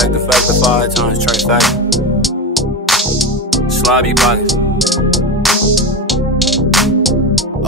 factor five times trifecta. Slobby pockets.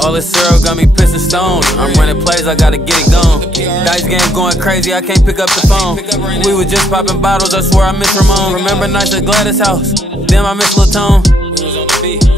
All this syrup got me pissing stone. I'm running plays, I gotta get it gone. Dice game going crazy, I can't pick up the phone. We was just popping bottles, I swear I miss Ramon. Remember nights at Gladys house? Damn, I miss Latone.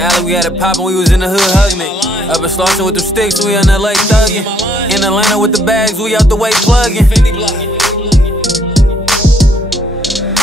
Alley, we had it poppin', we was in the hood huggin' it. Up in Slauson with the sticks, we in lake thuggin'. In Atlanta with the bags, we out the way plugging.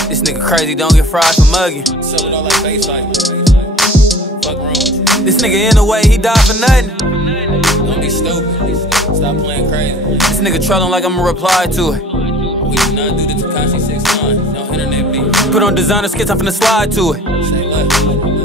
This nigga crazy, don't get fried for mugging. Sell it all like baseline. Fuck wrong with you. This nigga in the way, he died for nothing. Don't be stupid. Stop playing crazy. This nigga trolling like I'ma reply to it. We do not do the Tekashi 69. No internet beat. Put on designer skits, I'm finna slide to it. Say less.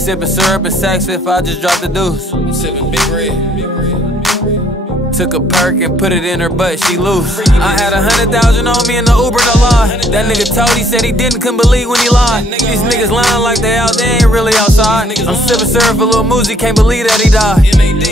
Sippin' syrup and sex if I just dropped the deuce. I'm sipping big red. Big red. Took a perk and put it in her butt, she loose. I had a hundred thousand on me in the Uber, no lie. That nigga told he said he didn't, couldn't believe when he lied. These niggas lying like they out, they ain't really outside. I'm sipping syrup for Lil Moosey, can't believe that he died. MAD.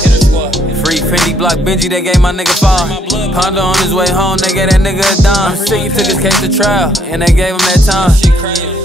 Hitter squad. Free Fendi Block Benji, they gave my nigga five. Ponder on his way home, they gave that nigga a dime. I'm sick, he took his case to trial, and they gave him that time.